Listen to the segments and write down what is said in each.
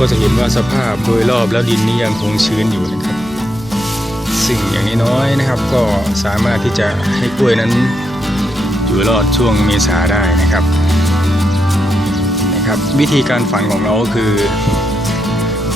ก็จะเห็นว่าสภาพโดยรอบแล้วดินนี้ยังคงชื้นอยู่นะครับ สิ่งอย่างน้อยๆนะครับ ก็สามารถที่จะให้กล้วยนั้นอยู่รอดช่วงเมษาได้นะครับนะครับ วิธีการฝังของเราก็คือ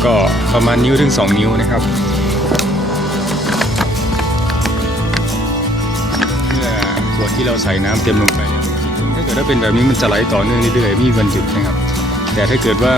ก็ประมาณนิ้วถึง 2 นิ้วนะครับเมื่อขวดที่เราใส่น้ำเต็มลงไปถ้าเกิดว่าเป็นแบบนี้มันจะไหลต่อเนื่องเรื่อยๆไม่มีวันหยุดนะครับ แต่ถ้าเกิดว่า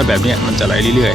ถ้าแบบนี้มันจะไหลเรื่อย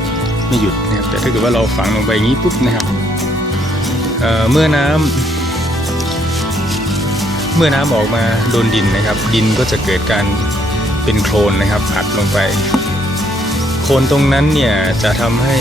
ๆ ไม่หยุดนะครับ แต่ถ้าเกิดว่าเราฝังลงไปอย่างนี้ปุ๊บนะครับเเมื่อน้ำเมื่อน้ำออกมาโดนดินนะครับ ดินก็จะเกิดการเป็นโคลนนะครับอัดลงไป โคลนตรงนั้นเนี่ยจะทำให้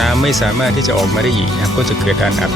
น้ำไม่สามารถที่จะออกมาได้อีกนะครับ ก็จะเกิดการอัด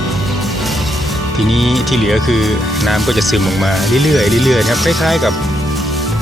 ทีนี้ที่เหลือคือน้ำก็จะซึมออกมาเรื่อยๆเรื่อยๆนะครับคล้ายๆกับ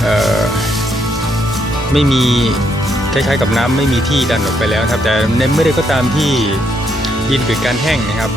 เไม่มีคล้ายๆกับน้ำไม่มีที่ดันออกไปแล้วครับ แต่ในเมื่อใดก็ตามที่ดินเกิดการแห้งนะครับ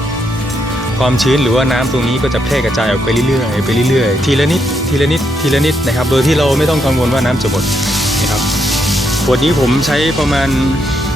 ความชื้นหรือว่าน้ำตรงนี้ก็จะแพร่กระจายออกไปเรื่อยๆไปเรื่อยๆทีละนิดทีละนิดทีละนิดนะครับ โดยที่เราไม่ต้องกังวลว่าน้ำจะหมดนะครับขวดนี้ผมใช้ประมาณ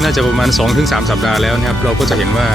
น่าจะประมาณ 2-3 สัปดาห์แล้วนะครับ เราก็จะเห็นว่า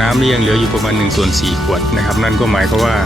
น้ำนี่ยังเหลืออยู่ประมาณ1ส่วน4ขวดนะครับนั่นก็หมายความว่า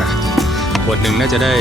ขวดหนึ่งน่าจะได้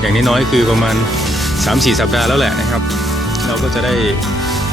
อย่างน้อยๆคือประมาณ 3-4 สัปดาห์แล้วแหละนะครับ เราก็จะได้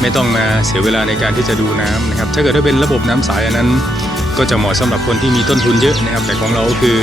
ไม่ต้องมาเสียเวลาในการที่จะดูน้ำนะครับ ถ้าเกิดว่าเป็นระบบน้ำใสอันนั้น ก็จะเหมาะสำหรับคนที่มีต้นทุนเยอะนะครับ แต่ของเราก็คือ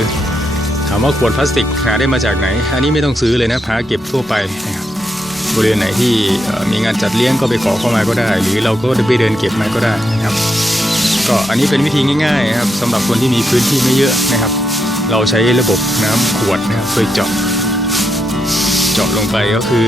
ถามว่าขวดพลาสติกหาได้มาจากไหน อันนี้ไม่ต้องซื้อเลยนะหาเก็บทั่วไปนะครับบริเวณไหนที่มีงานจัดเลี้ยงก็ไปขอเข้ามาก็ได้ หรือเราก็ไปเดินเก็บมาก็ได้นะครับ ก็อันนี้เป็นวิธีง่ายๆนะครับสำหรับคนที่มีพื้นที่ไม่เยอะนะครับ เราใช้ระบบน้ำขวดนะครับโดยเจาะ เจาะลงไปก็คือ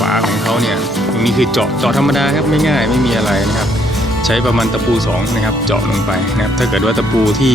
ฝาของเขาเนี่ยตรงนี้คือเจาะเจาะธรรมดาครับไม่ง่ายไม่มีอะไรนะครับ ใช้ประมาณตะปู2นะครับเจาะลงไปนะครับ ถ้าเกิดว่าตะปูที่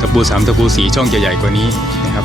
ตะปู 3 ตะปู 4 ช่องจะใหญ่กว่านี้นะครับ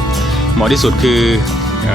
เหมาะที่สุดคืออ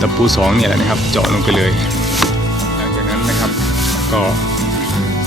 ตะปู2เนี่ยแหละนะครับ เจาะลงไปเลย หลังจากนั้นนะครับก็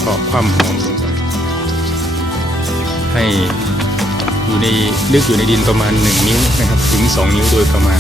ก็คว่ำหัวลงไปให้อยู่ในลึกอยู่ในดินประมาณ 1 นิ้วนะครับถึง 2 นิ้วโดยประมาณ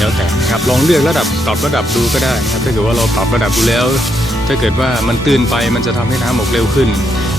แล้วแต่นะครับลองเลือกระดับปรับระดับดูก็ได้ครับถ้าเกิดว่าเราปรับระดับดูแล้ว ถ้าเกิดว่ามันตื้นไปมันจะทำให้น้ำออกเร็วขึ้น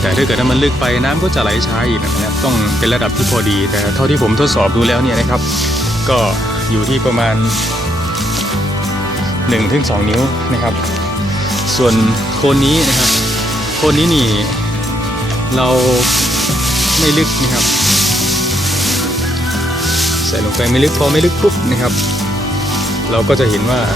แต่ถ้าเกิดว่ามันลึกไปน้ำก็จะไหลช้าอีกนะครับต้องเป็นระดับที่พอดี แต่เท่าที่ผมทดสอบดูแล้วเนี่ยนะครับ ก็อยู่ที่ประมาณ 1-2ถึง2นิ้วนะครับ ส่วนโคนนี้นะครับโคนนี้นี่เราไม่ลึกนะครับ ใส่ลงไปไม่ลึกพอไม่ลึกปุ๊บนะครับ เราก็จะเห็นว่า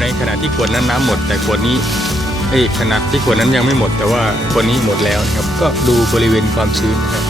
ในขณะที่ขวดนั้นน้ำหมด แต่ขวดนี้เอ้ขนาดที่ขวดนั้นยังไม่หมด แต่ว่าขวดนี้หมดแล้วนะครับ ก็ดูบริเวณความชื้นนะครับ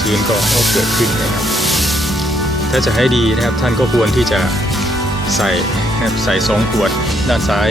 ชื้นก็เกิดขึ้นนะครับ ถ้าจะให้ดีนะครับท่านก็ควรที่จะใส่ใส่สองขวดด้านซ้าย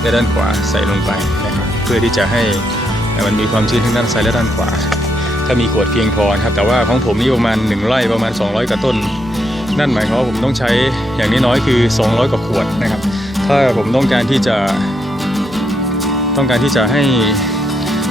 และด้านขวาใส่ลงไปนะครับ เพื่อที่จะให้มันมีความชื้นทั้งด้านซ้ายและด้านขวา ถ้ามีขวดเพียงพอครับ แต่ว่าของผมนี่ประมาณ1ไร่ประมาณ 200กว่าต้น นั่นหมายความว่าผมต้องใช้อย่างน้อยๆคือ 200 กว่าขวดนะครับ ถ้าผมต้องการที่จะต้องการที่จะให้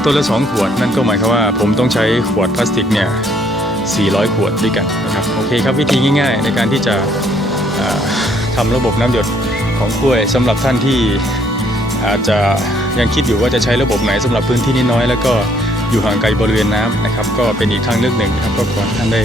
ต้นละ2ขวด นั่นก็หมายความว่าผมต้องใช้ขวดพลาสติกเนี่ย 400 ขวดด้วยกันนะครับ โอเคครับวิธีง่าย ๆ ในการที่จะเอ่อทำระบบน้ำหยดของกล้วยสำหรับท่านที่อาจจะยังคิดอยู่ว่าจะใช้ระบบไหนสำหรับพื้นที่น้อยๆแล้วก็อยู่ห่างไกลบริเวณน้ำนะครับ ก็เป็นอีกทางเลือกหนึ่งครับก็ขอท่านได้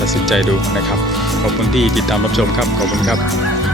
ตัดสินใจดูนะครับ ขอบคุณที่ติดตามรับชมครับ ขอบคุณครับ